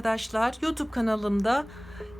arkadaşlar. YouTube kanalımda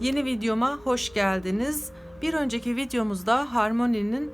yeni videoma hoş geldiniz. Bir önceki videomuzda Harmony'nin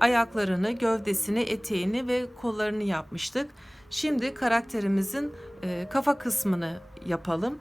ayaklarını, gövdesini, eteğini ve kollarını yapmıştık. Şimdi karakterimizin e, kafa kısmını yapalım.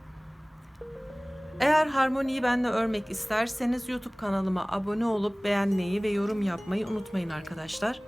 Eğer Harmony'yi benimle örmek isterseniz YouTube kanalıma abone olup beğenmeyi ve yorum yapmayı unutmayın arkadaşlar.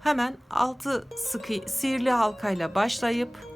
Hemen altı sıkı sihirli halkayla başlayıp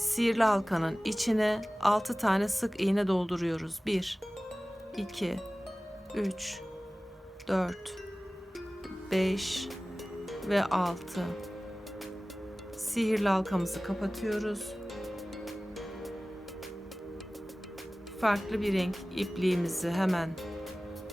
sihirli halkanın içine 6 tane sık iğne dolduruyoruz. 1 2 3 4 5 ve 6 Sihirli halkamızı kapatıyoruz. Farklı bir renk ipliğimizi hemen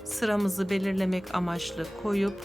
sıramızı belirlemek amaçlı koyup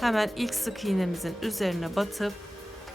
hemen ilk sık iğnemizin üzerine batıp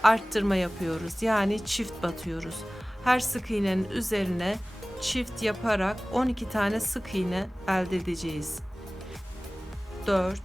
arttırma yapıyoruz. Yani çift batıyoruz. Her sık iğnenin üzerine çift yaparak 12 tane sık iğne elde edeceğiz. 4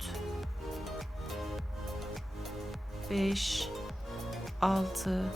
5 6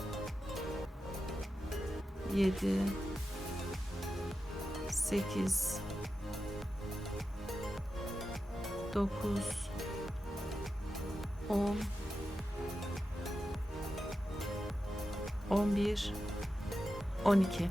7 8 9 10 11 12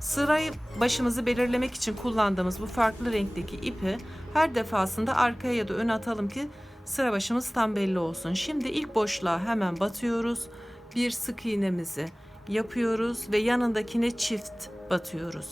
Sırayı başımızı belirlemek için kullandığımız bu farklı renkteki ipi her defasında arkaya ya da öne atalım ki sıra başımız tam belli olsun. Şimdi ilk boşluğa hemen batıyoruz. Bir sık iğnemizi yapıyoruz ve yanındakine çift batıyoruz.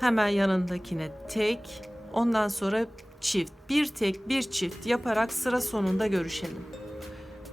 Hemen yanındakine tek, ondan sonra çift, bir tek bir çift yaparak sıra sonunda görüşelim.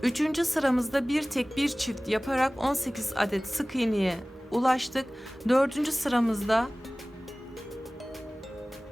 Üçüncü sıramızda bir tek bir çift yaparak 18 adet sık iğneye ulaştık. Dördüncü sıramızda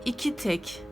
iki tek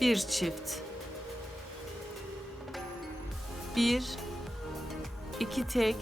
bir çift bir iki tek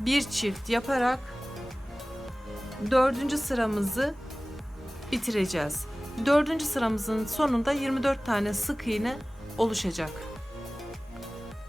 bir çift yaparak dördüncü sıramızı bitireceğiz. Dördüncü sıramızın sonunda 24 tane sık iğne oluşacak.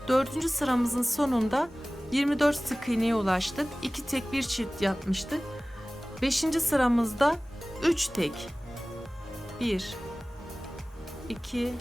Dördüncü sıramızın sonunda 24 sık iğneye ulaştık. 2 tek bir çift yapmıştık. Beşinci sıramızda 3 tek. 1 2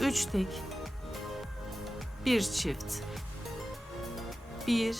3 tek. Bir çift. 1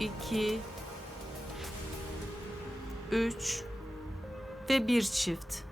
2 3 ve bir çift.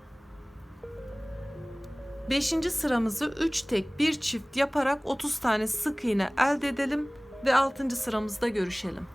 Beşinci sıramızı 3 tek bir çift yaparak 30 tane sık iğne elde edelim ve 6. sıramızda görüşelim.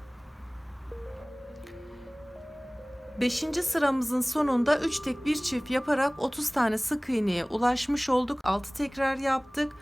Beşinci sıramızın sonunda 3 tek bir çift yaparak 30 tane sık iğneye ulaşmış olduk. 6 tekrar yaptık.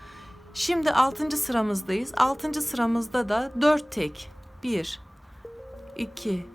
Şimdi 6. sıramızdayız. 6. sıramızda da 4 tek. 1 2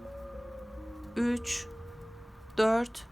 3 4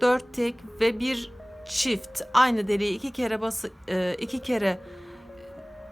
4 tek ve bir çift aynı deliği iki kere bası e, iki kere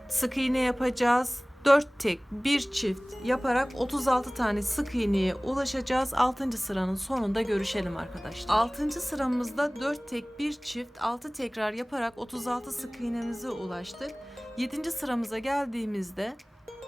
sık iğne yapacağız. 4 tek bir çift yaparak 36 tane sık iğneye ulaşacağız. 6. sıranın sonunda görüşelim arkadaşlar. 6. sıramızda 4 tek bir çift 6 tekrar yaparak 36 sık iğnemize ulaştık. 7. sıramıza geldiğimizde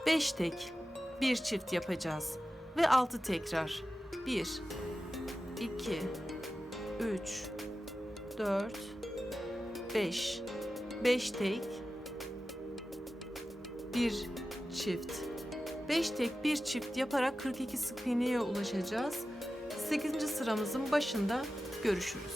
5 tek bir çift yapacağız ve 6 tekrar. 1 2 3 4 5 5 tek bir çift 5 tek bir çift yaparak 42 sık iğneye ulaşacağız. 8. sıramızın başında görüşürüz.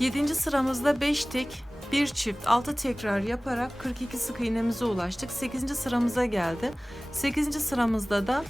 7. sıramızda 5 tek bir çift 6 tekrar yaparak 42 sık iğnemize ulaştık. 8. sıramıza geldi. 8. sıramızda da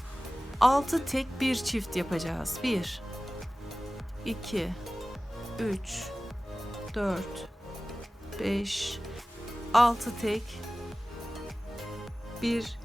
6 tek bir çift yapacağız. 1 2 3 4 5 6 tek bir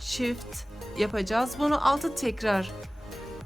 çift yapacağız. Bunu 6 tekrar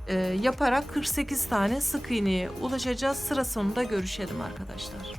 e, yaparak 48 tane sık iğneye ulaşacağız. Sıra sonunda görüşelim arkadaşlar.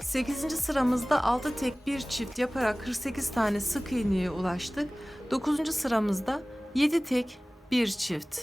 8. sıramızda 6 tek bir çift yaparak 48 tane sık iğneye ulaştık. 9. sıramızda 7 tek bir çift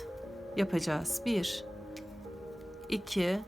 yapacağız. 1 2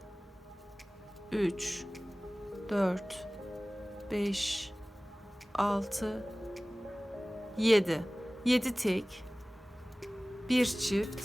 3 4 5 6 7. 7 tek, bir çift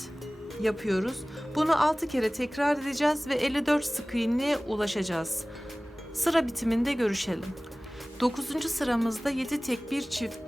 yapıyoruz. Bunu 6 kere tekrar edeceğiz ve 54 sık iğneye ulaşacağız. Sıra bitiminde görüşelim. 9. sıramızda 7 tek bir çift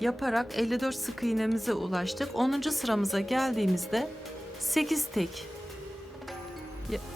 yaparak 54 sık iğnemize ulaştık. 10. sıramıza geldiğimizde 8 tek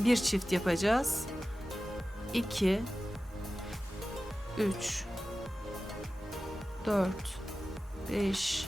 bir çift yapacağız. 2 3 4 5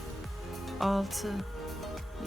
6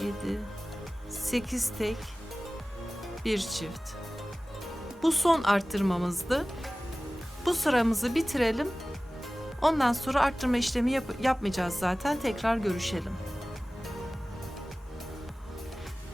7 8 tek bir çift. Bu son arttırmamızdı. Bu sıramızı bitirelim. Ondan sonra arttırma işlemi yap- yapmayacağız zaten. Tekrar görüşelim.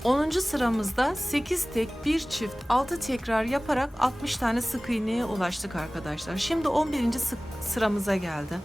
10. sıramızda 8 tek bir çift 6 tekrar yaparak 60 tane sık iğneye ulaştık arkadaşlar. Şimdi 11. sı- sıramıza geldi.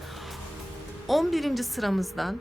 11. sıramızdan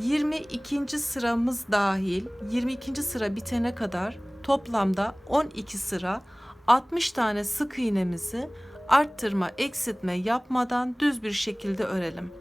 22. sıramız dahil 22. sıra bitene kadar toplamda 12 sıra 60 tane sık iğnemizi arttırma, eksiltme yapmadan düz bir şekilde örelim.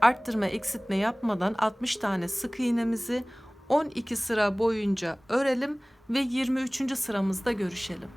Arttırma, eksiltme yapmadan 60 tane sık iğnemizi 12 sıra boyunca örelim ve 23. sıramızda görüşelim.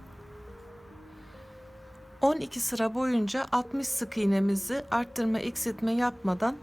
12 sıra boyunca 60 sık iğnemizi arttırma, eksiltme yapmadan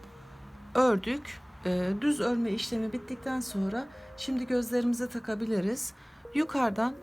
ördük. Ee, düz örme işlemi bittikten sonra şimdi gözlerimize takabiliriz. Yukarıdan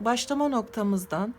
başlama noktamızdan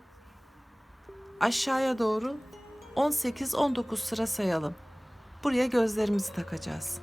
aşağıya doğru 18-19 sıra sayalım. Buraya gözlerimizi takacağız.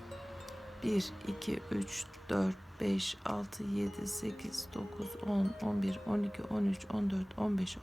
1, 2, 3, 4, 5, 6, 7, 8, 9, 10, 11, 12, 13, 14, 15,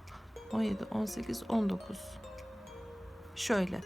17, 18, 19. Şöyle.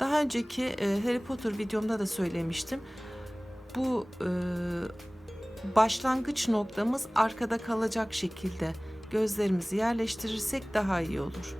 Daha önceki e, Harry Potter videomda da söylemiştim. Bu e, başlangıç noktamız arkada kalacak şekilde gözlerimizi yerleştirirsek daha iyi olur.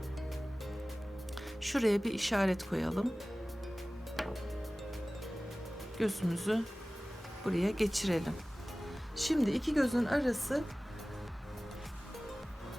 Şuraya bir işaret koyalım. Gözümüzü buraya geçirelim. Şimdi iki gözün arası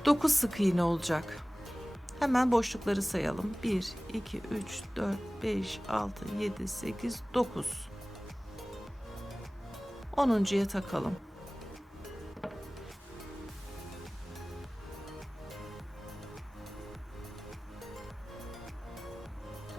9 sık iğne olacak. Hemen boşlukları sayalım. 1, 2, 3, 4, 5, 6, 7, 8, 9. 10.ya takalım.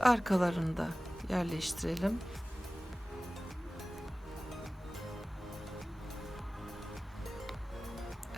Arkalarını da yerleştirelim.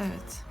Evet.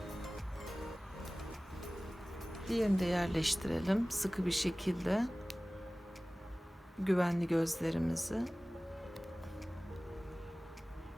Diğerini de yerleştirelim sıkı bir şekilde. Güvenli gözlerimizi.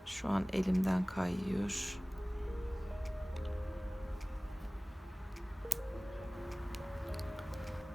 Şu an elimden kayıyor.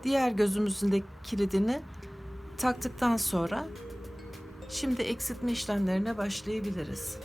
Diğer gözümüzün de kilidini taktıktan sonra şimdi eksiltme işlemlerine başlayabiliriz.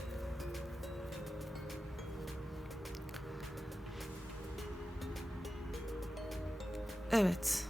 Evet.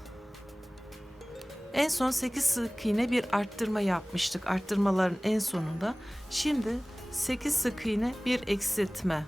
En son 8 sık iğne bir arttırma yapmıştık. Arttırmaların en sonunda. Şimdi 8 sık iğne bir eksiltme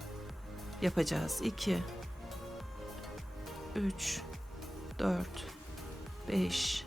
yapacağız. 2 3 4 5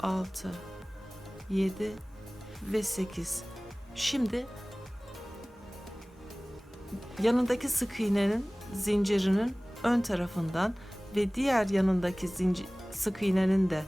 6 7 ve 8. Şimdi yanındaki sık iğnenin zincirinin ön tarafından ve diğer yanındaki zincir, sık iğnenin de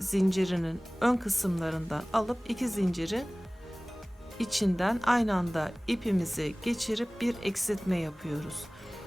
zincirinin ön kısımlarından alıp iki zinciri içinden aynı anda ipimizi geçirip bir eksiltme yapıyoruz.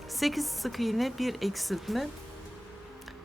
8 sık iğne bir eksiltme.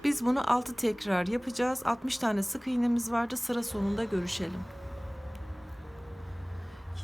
Biz bunu 6 tekrar yapacağız. 60 tane sık iğnemiz vardı. Sıra sonunda görüşelim.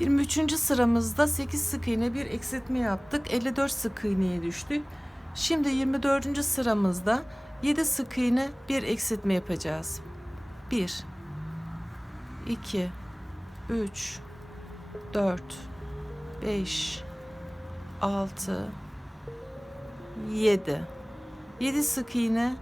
23. sıramızda 8 sık iğne bir eksiltme yaptık. 54 sık iğneye düştük. Şimdi 24. sıramızda 7 sık iğne bir eksiltme yapacağız. 1 2 3 4 5 6 7 7 sık iğne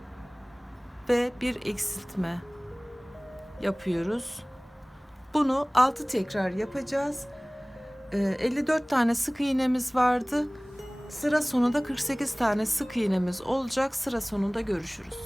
ve bir eksiltme yapıyoruz. Bunu 6 tekrar yapacağız. Ee, 54 tane sık iğnemiz vardı. Sıra sonunda 48 tane sık iğnemiz olacak. Sıra sonunda görüşürüz.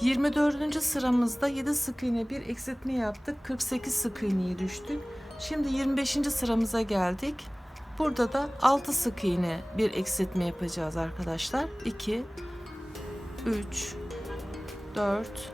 24. sıramızda 7 sık iğne bir eksiltme yaptık. 48 sık iğneye düştük. Şimdi 25. sıramıza geldik. Burada da 6 sık iğne bir eksiltme yapacağız arkadaşlar. 2 3 4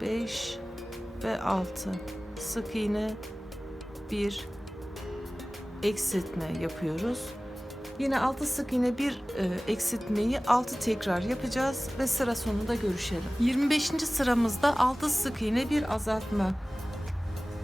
5 ve 6 sık iğne bir eksiltme yapıyoruz. Yine 6 sık iğne bir e, eksiltmeyi 6 tekrar yapacağız ve sıra sonunda görüşelim. 25. sıramızda 6 sık iğne bir azaltma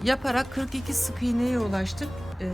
yaparak 42 sık iğneye ulaştık. E,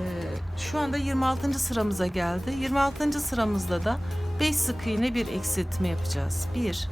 şu anda 26. sıramıza geldi. 26. sıramızda da 5 sık iğne bir eksiltme yapacağız. 1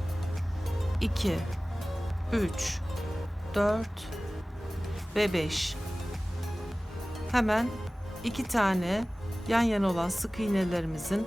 2 3 4 ve 5. Hemen iki tane yan yana olan sık iğnelerimizin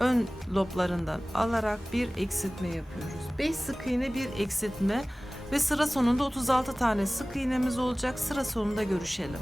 ön loblarından alarak bir eksiltme yapıyoruz. 5 sık iğne bir eksiltme ve sıra sonunda 36 tane sık iğnemiz olacak. Sıra sonunda görüşelim.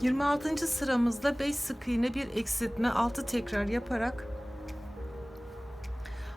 26. sıramızda 5 sık iğne bir eksiltme 6 tekrar yaparak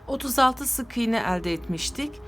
36 sık iğne elde etmiştik.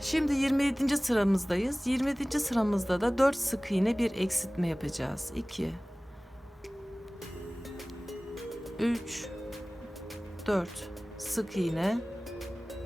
Şimdi 27. sıramızdayız. 27. sıramızda da 4 sık iğne bir eksiltme yapacağız. 2 3 4 sık iğne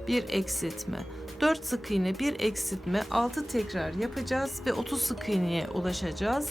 bir eksiltme. 4 sık iğne bir eksiltme 6 tekrar yapacağız ve 30 sık iğneye ulaşacağız.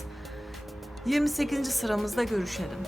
28. sıramızda görüşelim.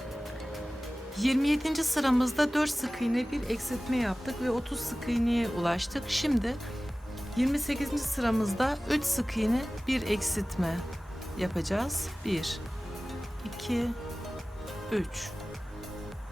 27. sıramızda 4 sık iğne bir eksiltme yaptık ve 30 sık iğneye ulaştık. Şimdi 28. sıramızda 3 sık iğne bir eksiltme yapacağız. 1 2 3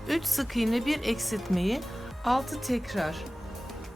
3 sık iğne bir eksiltmeyi 6 tekrar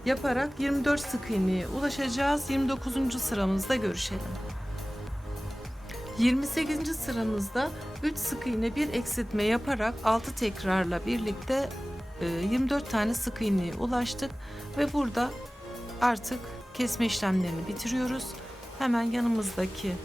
yaparak 24 sık iğneye ulaşacağız. 29. sıramızda görüşelim. 28. sıramızda 3 sık iğne bir eksiltme yaparak 6 tekrarla birlikte e, 24 tane sık iğneye ulaştık ve burada artık kesme işlemlerini bitiriyoruz. Hemen yanımızdaki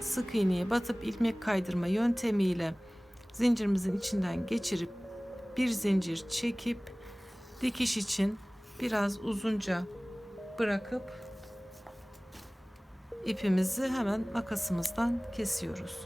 sık iğneye batıp ilmek kaydırma yöntemiyle zincirimizin içinden geçirip bir zincir çekip dikiş için biraz uzunca bırakıp ipimizi hemen makasımızdan kesiyoruz.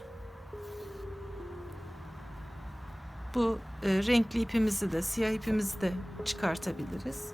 Bu e, renkli ipimizi de siyah ipimizi de çıkartabiliriz.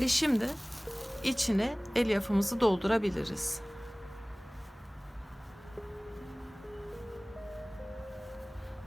Ve şimdi içine elyafımızı doldurabiliriz.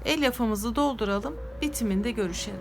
Elyafımızı dolduralım, bitiminde görüşelim.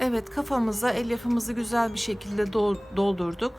Evet, kafamıza elyafımızı güzel bir şekilde dol- doldurduk.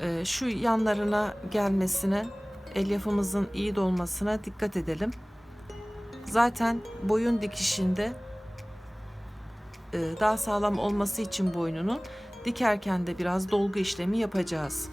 Ee, şu yanlarına gelmesine, elyafımızın iyi dolmasına dikkat edelim. Zaten boyun dikişinde daha sağlam olması için boynunun dikerken de biraz dolgu işlemi yapacağız.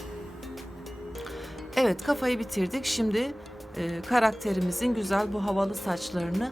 Evet kafayı bitirdik. Şimdi e, karakterimizin güzel bu havalı saçlarını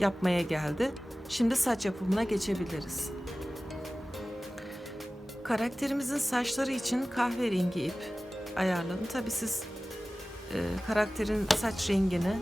yapmaya geldi. Şimdi saç yapımına geçebiliriz. Karakterimizin saçları için kahverengi ip ayarladım. Tabi siz e, karakterin saç rengini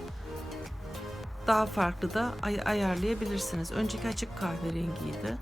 daha farklı da ay- ayarlayabilirsiniz. Önceki açık kahverengiydi.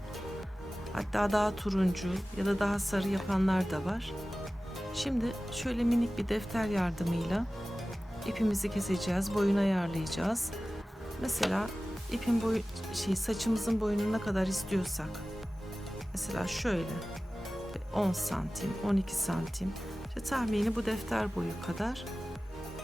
Hatta daha turuncu ya da daha sarı yapanlar da var. Şimdi şöyle minik bir defter yardımıyla ipimizi keseceğiz, boyunu ayarlayacağız. Mesela ipin boyu şey saçımızın boyunu ne kadar istiyorsak. Mesela şöyle 10 santim, 12 santim. İşte tahmini bu defter boyu kadar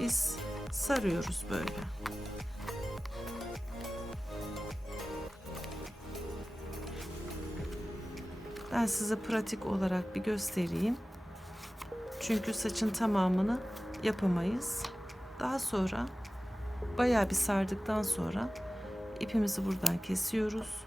biz sarıyoruz böyle. Ben size pratik olarak bir göstereyim. Çünkü saçın tamamını yapamayız. Daha sonra bayağı bir sardıktan sonra ipimizi buradan kesiyoruz.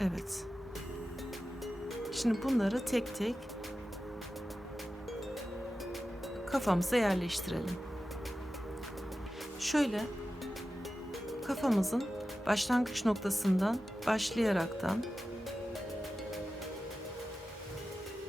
Evet. Şimdi bunları tek tek kafamıza yerleştirelim. Şöyle kafamızın başlangıç noktasından başlayaraktan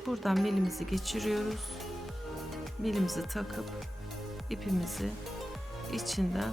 buradan milimizi geçiriyoruz. Milimizi takıp ipimizi içinden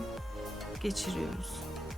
geçiriyoruz.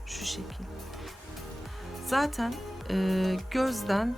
Şu şekil. Zaten e, gözden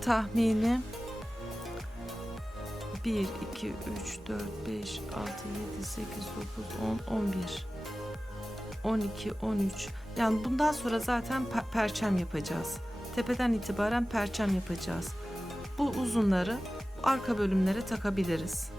tahmini 1, 2, 3, 4, 5, 6, 7, 8, 9, 10, 11, 12, 13. Yani bundan sonra zaten pe- perçem yapacağız. Tepeden itibaren perçem yapacağız. Bu uzunları arka bölümlere takabiliriz.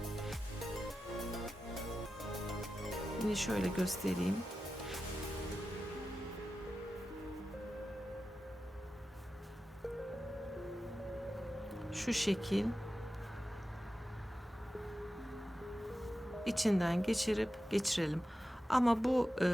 Yine şöyle göstereyim. Şu şekil. içinden geçirip geçirelim. Ama bu e,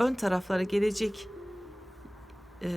ön taraflara gelecek e,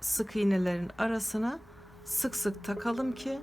sık iğnelerin arasına sık sık takalım ki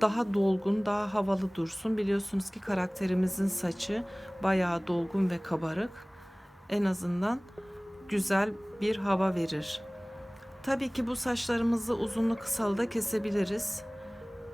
daha dolgun, daha havalı dursun. Biliyorsunuz ki karakterimizin saçı bayağı dolgun ve kabarık. En azından güzel bir hava verir. Tabii ki bu saçlarımızı uzunlu kısalı da kesebiliriz.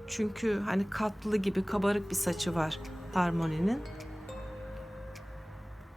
Çünkü hani katlı gibi kabarık bir saçı var Harmony'nin.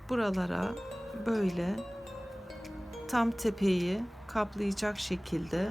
Buralara böyle tam tepeyi kaplayacak şekilde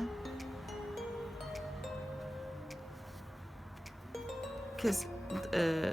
kes e,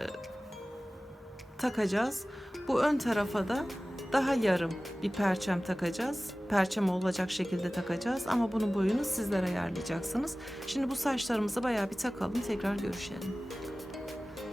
takacağız. Bu ön tarafa da daha yarım bir perçem takacağız. Perçem olacak şekilde takacağız ama bunun boyunu sizler ayarlayacaksınız. Şimdi bu saçlarımızı bayağı bir takalım tekrar görüşelim.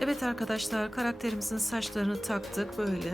Evet arkadaşlar karakterimizin saçlarını taktık böyle.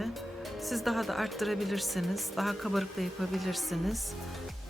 Siz daha da arttırabilirsiniz. Daha kabarık da yapabilirsiniz.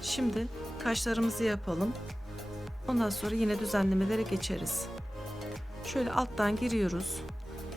Şimdi kaşlarımızı yapalım. Ondan sonra yine düzenlemelere geçeriz. Şöyle alttan giriyoruz.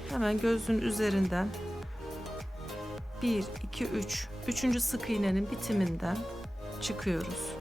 Hemen gözün üzerinden 1, 2, 3. Üçüncü sık iğnenin bitiminden çıkıyoruz.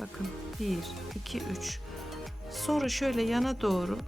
Bakın 1, 2, 3. Sonra şöyle yana doğru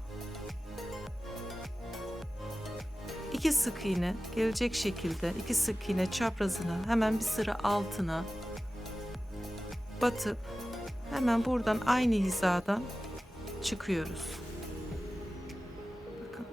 iki sık iğne gelecek şekilde iki sık iğne çaprazına hemen bir sıra altına batıp hemen buradan aynı hizadan çıkıyoruz. Bakın.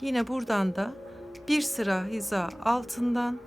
Yine buradan da bir sıra hiza altından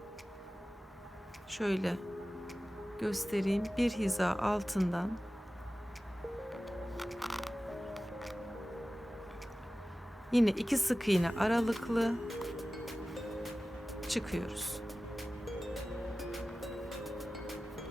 şöyle göstereyim. Bir hiza altından yine iki sık iğne aralıklı çıkıyoruz.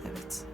Evet.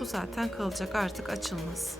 Bu zaten kalacak artık açılmaz.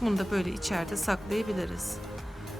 Bunu da böyle içeride saklayabiliriz.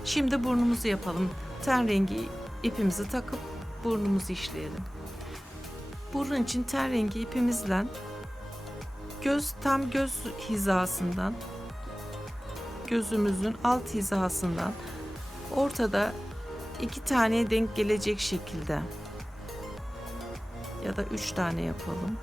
Şimdi burnumuzu yapalım. Ten rengi ipimizi takıp burnumuzu işleyelim. Burun için ten rengi ipimizle göz tam göz hizasından gözümüzün alt hizasından ortada iki tane denk gelecek şekilde ya da üç tane yapalım.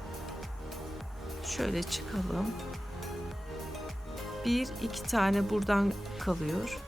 Şöyle çıkalım. Bir iki tane buradan kalıyor.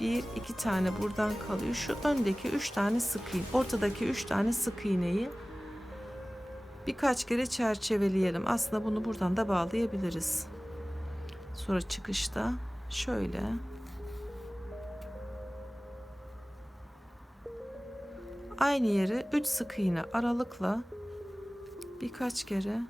Bir iki tane buradan kalıyor. Şu öndeki üç tane sık iğne, ortadaki üç tane sık iğneyi birkaç kere çerçeveleyelim. Aslında bunu buradan da bağlayabiliriz. Sonra çıkışta şöyle aynı yere 3 sık iğne aralıkla birkaç kere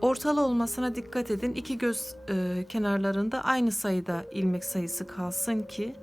ortalı olmasına dikkat edin. İki göz e, kenarlarında aynı sayıda ilmek sayısı kalsın ki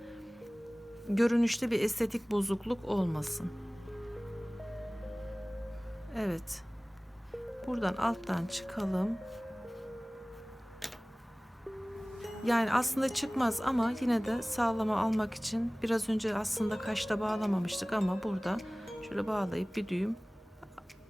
görünüşte bir estetik bozukluk olmasın. Evet. Buradan alttan çıkalım. Yani aslında çıkmaz ama yine de sağlama almak için biraz önce aslında kaşta bağlamamıştık ama burada şöyle bağlayıp bir düğüm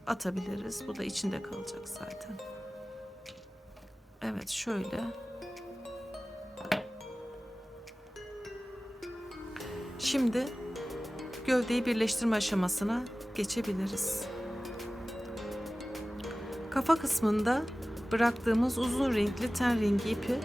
atabiliriz. Bu da içinde kalacak zaten. Evet şöyle. Şimdi gövdeyi birleştirme aşamasına geçebiliriz. Kafa kısmında bıraktığımız uzun renkli ten rengi ipi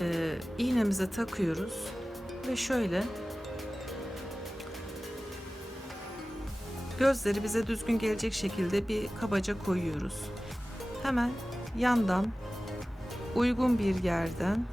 e, iğnemize takıyoruz ve şöyle gözleri bize düzgün gelecek şekilde bir kabaca koyuyoruz. Hemen yandan uygun bir yerden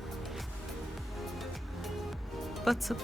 batıp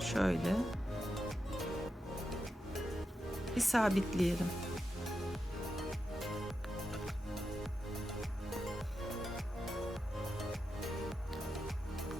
şöyle bir sabitleyelim.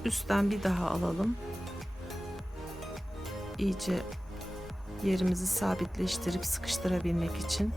Üstten bir daha alalım. İyice yerimizi sabitleştirip sıkıştırabilmek için.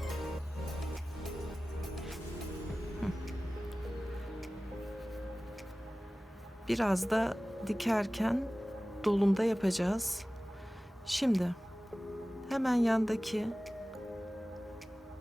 Biraz da dikerken dolumda yapacağız. Şimdi hemen yandaki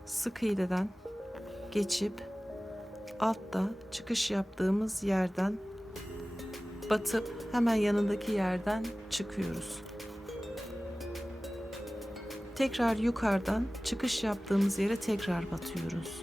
sık iğneden geçip altta çıkış yaptığımız yerden batıp hemen yanındaki yerden çıkıyoruz. Tekrar yukarıdan çıkış yaptığımız yere tekrar batıyoruz.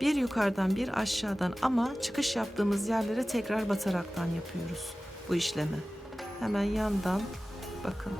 Bir yukarıdan bir aşağıdan ama çıkış yaptığımız yerlere tekrar bataraktan yapıyoruz bu işlemi. Hemen yandan bakın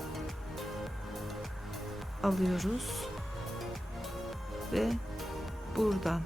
alıyoruz. Ve buradan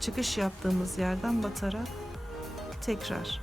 çıkış yaptığımız yerden batarak tekrar.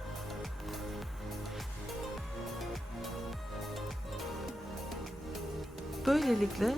Böylelikle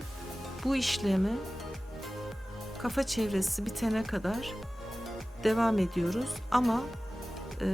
bu işlemi kafa çevresi bitene kadar devam ediyoruz. Ama e,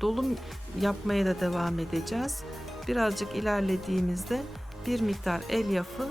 dolum yapmaya da devam edeceğiz. Birazcık ilerlediğimizde bir miktar elyafı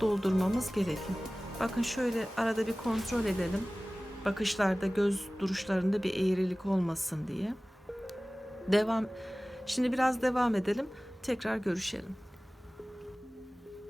doldurmamız gerekir. Bakın şöyle arada bir kontrol edelim. Bakışlarda göz duruşlarında bir eğrilik olmasın diye. Devam. Şimdi biraz devam edelim. Tekrar görüşelim.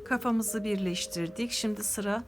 Kafamızı birleştirdik. Şimdi sıra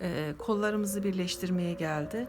e, kollarımızı birleştirmeye geldi.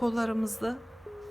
Kollarımızda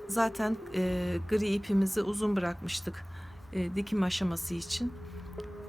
zaten e, gri ipimizi uzun bırakmıştık e, dikim aşaması için.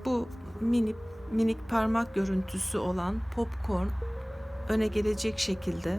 Bu minik minik parmak görüntüsü olan popcorn öne gelecek şekilde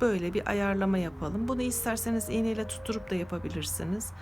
böyle bir ayarlama yapalım. Bunu isterseniz iğneyle tutturup da yapabilirsiniz.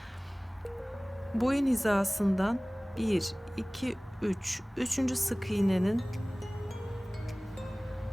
Boyun hizasından 1, 2, 3. Üçüncü sık iğnenin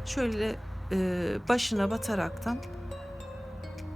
şöyle e, başına bataraktan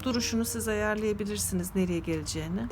duruşunu siz ayarlayabilirsiniz nereye geleceğini.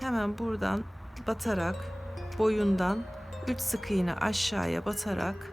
Hemen buradan batarak boyundan 3 sık iğne aşağıya batarak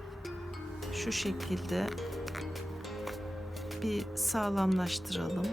şu şekilde bir sağlamlaştıralım.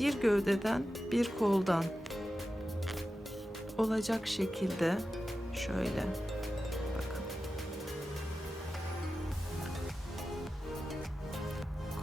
bir gövdeden bir koldan olacak şekilde şöyle bakın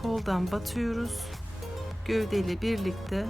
koldan batıyoruz gövdeyle birlikte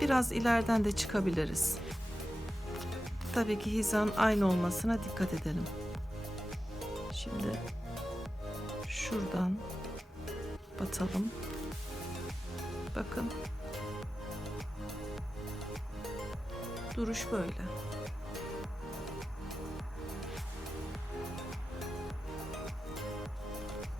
biraz ileriden de çıkabiliriz. Tabii ki hizan aynı olmasına dikkat edelim. Şimdi şuradan batalım. Bakın. Duruş böyle.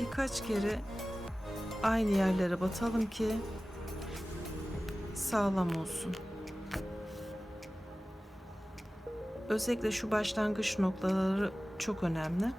Birkaç kere aynı yerlere batalım ki sağlam olsun. Özellikle şu başlangıç noktaları çok önemli.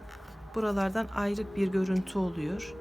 Buralardan ayrık bir görüntü oluyor.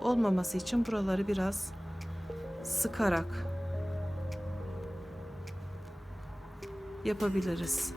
Olmaması için buraları biraz sıkarak yapabiliriz.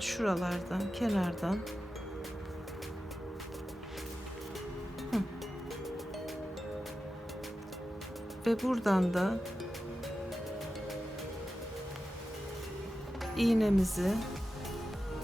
Şuralardan, kenardan ve buradan da iğnemizi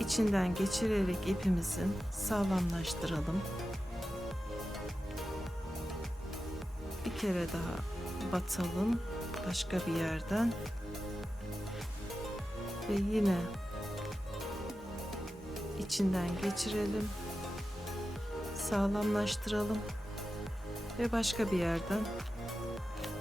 içinden geçirerek ipimizin sağlamlaştıralım. Bir kere daha batalım başka bir yerden ve yine içinden geçirelim sağlamlaştıralım ve başka bir yerden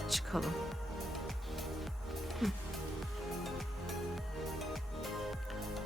çıkalım.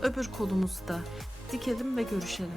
Öbür kolumuzu da dikelim ve görüşelim.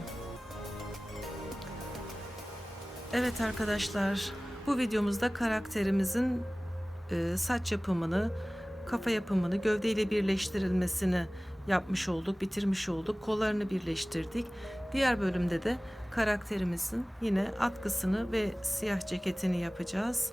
Evet arkadaşlar, bu videomuzda karakterimizin e, saç yapımını, kafa yapımını, gövdeyle birleştirilmesini yapmış olduk, bitirmiş olduk. Kollarını birleştirdik. Diğer bölümde de karakterimizin yine atkısını ve siyah ceketini yapacağız.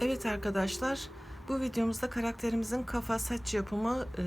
Evet arkadaşlar, bu videomuzda karakterimizin kafa saç yapımı e,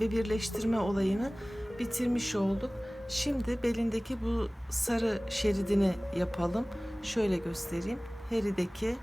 ve birleştirme olayını bitirmiş olduk. Şimdi belindeki bu sarı şeridini yapalım. Şöyle göstereyim. Herideki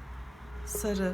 sarı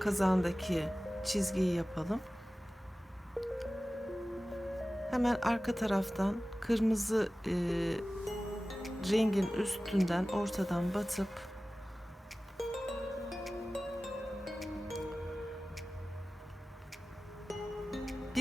kazandaki çizgiyi yapalım. Hemen arka taraftan kırmızı e, rengin üstünden ortadan batıp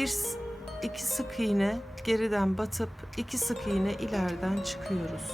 bir iki sık iğne geriden batıp iki sık iğne ileriden çıkıyoruz.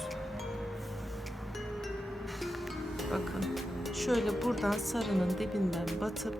Bakın şöyle buradan sarının dibinden batıp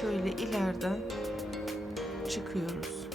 şöyle ileriden çıkıyoruz.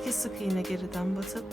İki sık iğne geriden batıp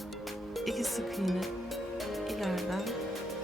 iki sık iğne ileriden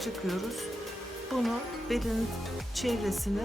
çıkıyoruz. Bunu belin çevresini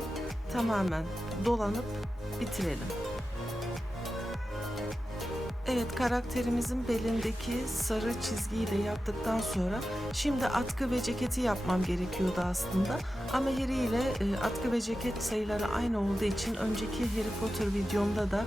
tamamen dolanıp bitirelim. Evet karakterimizin belindeki sarı çizgiyi de yaptıktan sonra şimdi atkı ve ceketi yapmam gerekiyordu aslında. Ama Harry e, atkı ve ceket sayıları aynı olduğu için önceki Harry Potter videomda da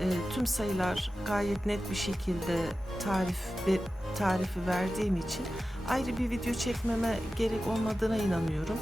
e, tüm sayılar gayet net bir şekilde tarif ve tarifi verdiğim için ayrı bir video çekmeme gerek olmadığına inanıyorum.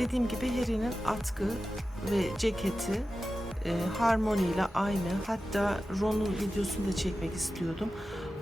Dediğim gibi Harry'nin atkı ve ceketi e, Harmony ile aynı. Hatta Ron'un videosunu da çekmek istiyordum.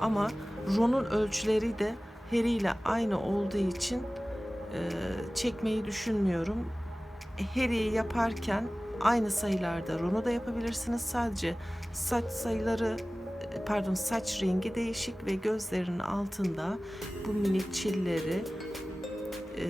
Ama Ron'un ölçüleri de Harry ile aynı olduğu için e, çekmeyi düşünmüyorum. Harry'i yaparken aynı sayılarda Ron'u da yapabilirsiniz. Sadece saç sayıları e, pardon saç rengi değişik ve gözlerinin altında bu minik çilleri e,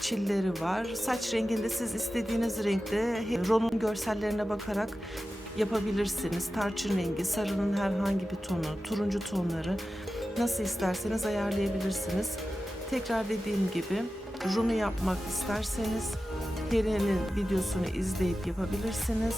çilleri var. Saç renginde siz istediğiniz renkte Ron'un görsellerine bakarak yapabilirsiniz. Tarçın rengi, sarının herhangi bir tonu, turuncu tonları nasıl isterseniz ayarlayabilirsiniz. Tekrar dediğim gibi Ron'u yapmak isterseniz Harry'nin videosunu izleyip yapabilirsiniz.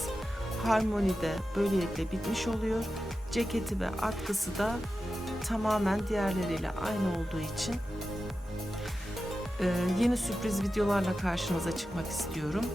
Harmony'de böylelikle bitmiş oluyor. Ceketi ve atkısı da tamamen diğerleriyle aynı olduğu için yeni sürpriz videolarla karşınıza çıkmak istiyorum.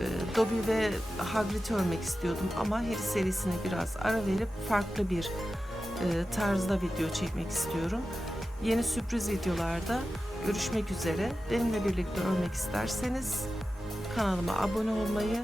Ee, Dobby ve Hagrid'i örmek istiyordum ama Harry serisine biraz ara verip farklı bir e, tarzda video çekmek istiyorum. Yeni sürpriz videolarda görüşmek üzere. Benimle birlikte örmek isterseniz kanalıma abone olmayı,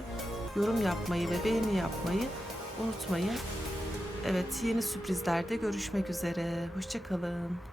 yorum yapmayı ve beğeni yapmayı unutmayın. Evet yeni sürprizlerde görüşmek üzere. Hoşçakalın.